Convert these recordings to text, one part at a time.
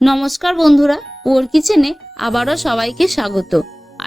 নমস্কার বন্ধুরা ওর কিচেনে আবারও সবাইকে স্বাগত।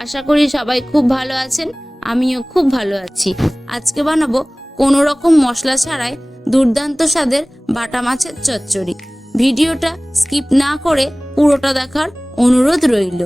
আশা করি সবাই খুব ভালো আছেন, আমিও খুব ভালো আছি। আজকে বানাবো কোনো রকম মশলা ছাড়াই দুর্দান্ত স্বাদের বাটা মাছের চচ্চড়ি। ভিডিওটা স্কিপ না করে পুরোটা দেখার অনুরোধ রইল।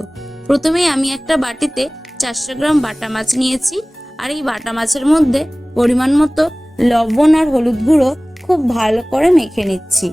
প্রথমে আমি একটা বাটিতে চারশো গ্রাম বাটা মাছ নিয়েছি, আর এই বাটা মাছের মধ্যে পরিমাণ মতো লবণ আর হলুদ গুঁড়ো খুব ভালো করে মেখে নিচ্ছি।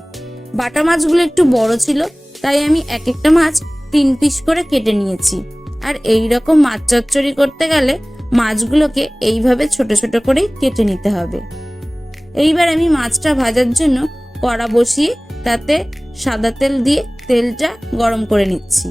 বাটা মাছগুলো একটু বড় ছিল তাই আমি এক একটা মাছ তিন পিস করে কেটে নিয়েছি। আর এই রকম মাছ চচ্চড়ি করতে গেলে মাছগুলোকে এইভাবে ছোট ছোট করে কেটে নিতে হবে। এইবার আমি মাছটা ভাজার জন্য কড়া বসিয়ে তাতে সাদা তেল দিয়ে তেলটা গরম করে নিচ্ছি।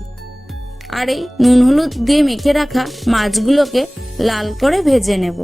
আর এই নুন হলুদ দিয়ে মেখে রাখা মাছগুলোকে লাল করে ভেজে নেব।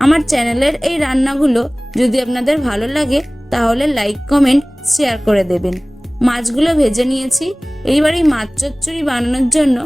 আমার চ্যানেলের এই রান্নাগুলো যদি আপনাদের ভালো লাগে তাহলে লাইক, কমেন্ট, শেয়ার করে দেবেন। মাছগুলো ভেজে নিয়েছি। এইবার এই মাছ চচ্চড়ি বানানোর জন্য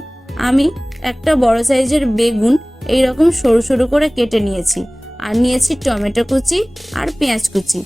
আমি একটা বড় সাইজের বেগুন এই রকম সরু সরু করে কেটে নিয়েছি। আর নিয়েছি টমেটো কুচি আর পেঁয়াজ কুচি।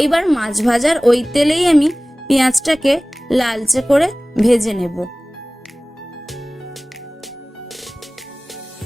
এইবার মাছ ভাজার ওই তেলেই আমি পেঁয়াজটাকে লালচে করে ভেজে নেব।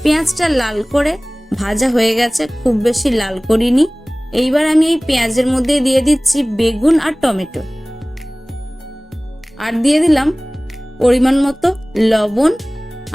পেঁয়াজটা লাল করে ভাজা হয়ে গেছে, খুব বেশি লাল করিনি। এইবার আমি এই পেঁয়াজের মধ্যে দিয়ে দিচ্ছি বেগুন আর টমেটো। আর দিয়ে দিলাম পরিমাণ মতো লবণ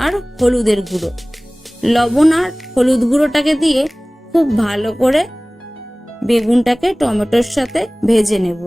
আর হলুদের গুঁড়ো। লবণ আর হলুদ গুঁড়োটাকে দিয়ে খুব ভালো করে বেগুনটাকে টমেটোর সাথে ভেজে নেব।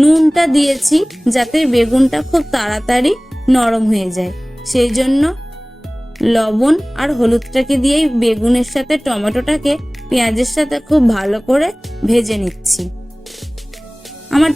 নুনটা দিয়েছি যাতে বেগুনটা খুব তাড়াতাড়ি নরম হয়ে যায়। সেই জন্য লবণ আর হলুদটাকে দিয়েই বেগুনের সাথে টমেটোটাকে পেঁয়াজের সাথে খুব ভালো করে ভেজে নিচ্ছি। আমার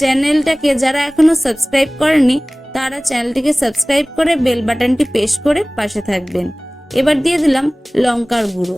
চ্যানেলটাকে যারা এখনও সাবস্ক্রাইব করেনি তারা চ্যানেলটিকে সাবস্ক্রাইব করে বেল বাটনটি প্রেস করে পাশে থাকবেন। এবার দিয়ে দিলাম লঙ্কার গুঁড়ো।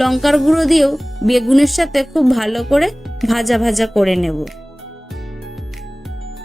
লঙ্কার গুঁড়ো দিয়েও বেগুনের সাথে খুব ভালো করে ভাজা ভাজা করে নেব।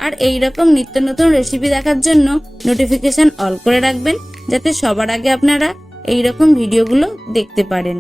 আর এই রকম নিত্য নতুন রেসিপি দেখার জন্য নোটিফিকেশন অল করে রাখবেন, যাতে সবার আগে আপনারা এই রকম ভিডিওগুলো দেখতে পারেন।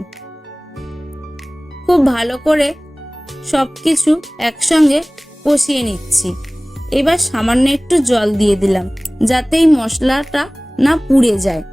খুব ভালো করে সব কিছু একসঙ্গে কষিয়ে নিচ্ছি। এবার সামান্য একটু জল দিয়ে দিলাম, যাতে এই মশলাটা না পুড়ে যায়।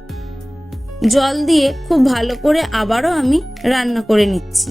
জল দিয়ে খুব ভালো করে আবারও আমি রান্না করে নিচ্ছি।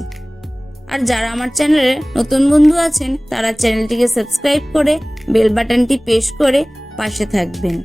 আর যারা আমার চ্যানেলে নতুন বন্ধু আছেন, তারা চ্যানেলটিকে সাবস্ক্রাইব করে বেল বাটনটি প্রেস করে পাশে থাকবেন।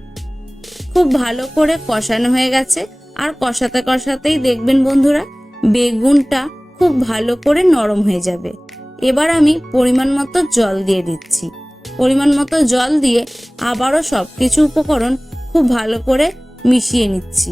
খুব ভালো করে কষানো হয়ে গেছে। আর কষাতে কষাতেই দেখবেন বন্ধুরা, বেগুনটা খুব ভালো করে নরম হয়ে যাবে। এবার আমি পরিমাণ মতো জল দিয়ে দিচ্ছি। পরিমাণ মতো জল দিয়ে আবারও সব কিছু উপকরণ খুব ভালো করে মিশিয়ে নিচ্ছি।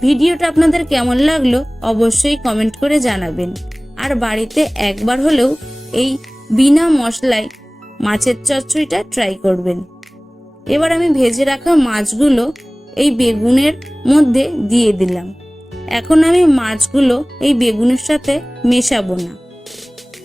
ভিডিওটা আপনাদের কেমন লাগল অবশ্যই কমেন্ট করে জানাবেন। আর বাড়িতে একবার হলেও এই বিনা মশলায় মাছের চচ্চড়িটা ট্রাই করবেন। এবার আমি ভেজে রাখা মাছগুলো এই বেগুনের মধ্যে দিয়ে দিলাম। এখন আমি মাছগুলো এই বেগুনের সাথে মেশাবো না।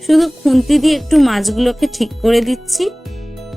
শুধু খুন্তি দিয়ে একটু মাছগুলোকে ঠিক করে দিচ্ছি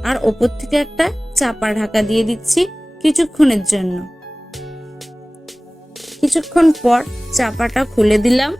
আর ওপর থেকে একটা চাপা ঢাকা দিয়ে দিচ্ছি কিছুক্ষণের জন্য। কিছুক্ষণ পর চাপাটা খুলে দিলাম।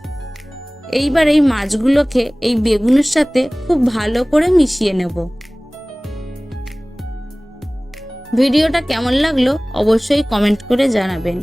এইবার এই মাছগুলোকে এই বেগুনের সাথে খুব ভালো করে মিশিয়ে নেব। ভিডিওটা কেমন লাগল অবশ্যই কমেন্ট করে জানাবেন।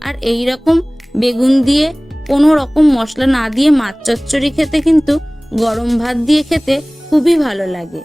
আর এই রকম বেগুন দিয়ে কোনো রকম মশলা না দিয়ে মাছ চচ্চড়ি খেতে কিন্তু গরম ভাত দিয়ে খেতে খুবই ভালো লাগে।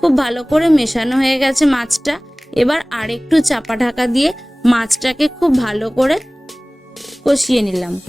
খুব ভালো করে মেশানো হয়ে গেছে মাছটা। এবার আরেকটু চাপা ঢাকা দিয়ে মাছটাকে খুব ভালো করে কষিয়ে নিলাম।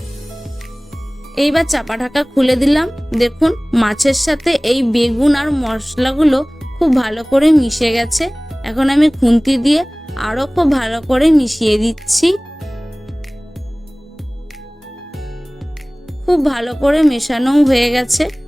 এইবার চাপা ঢাকা খুলে দিলাম। দেখুন, মাছের সাথে এই বেগুন আর মশলাগুলো খুব ভালো করে মিশে গেছে। এখন আমি খুন্তি দিয়ে আরও খুব ভালো করে মিশিয়ে দিচ্ছি। খুব ভালো করে মেশানো হয়ে গেছে।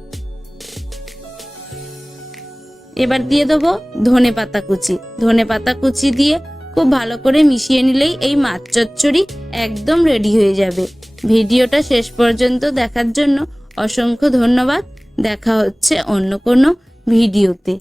এবার দিয়ে দেবো ধনে পাতা কুচি। ধনে পাতা কুচি দিয়ে খুব ভালো করে মিশিয়ে নিলেই এই মাছ চচ্চড়ি একদম রেডি হয়ে যাবে। ভিডিওটা শেষ পর্যন্ত দেখার জন্য অসংখ্য ধন্যবাদ। দেখা হচ্ছে অন্য কোনো ভিডিওতে।